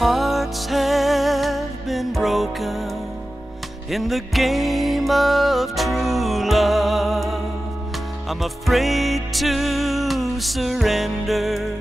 Hearts have been broken in the game of true love. I'm afraid to surrender.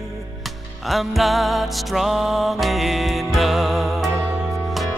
I'm not strong enough.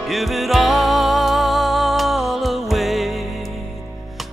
Give it all away.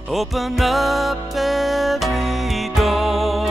Open up every door.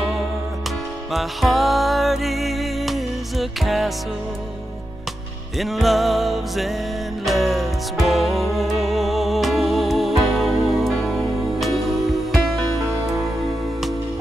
My heart is a castle in love's endless war.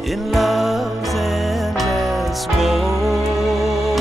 In love's endless war.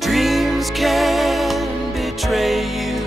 Dreams can betray you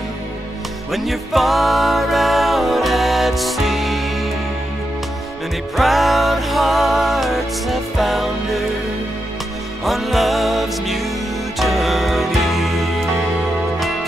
when you're far out Many proud hearts have foundered on love's mutiny.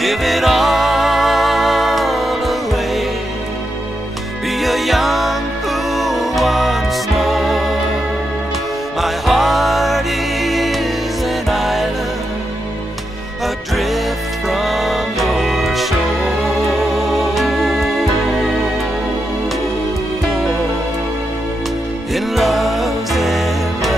Give it all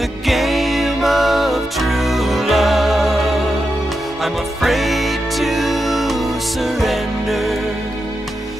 in the game of true love. I'm afraid to surrender.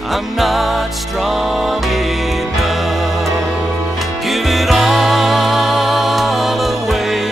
I'm not strong enough. Give it all away.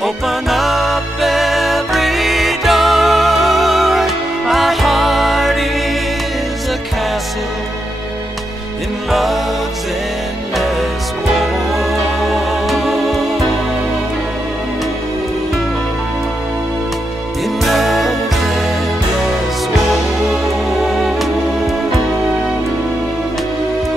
Open up every door. My heart is a castle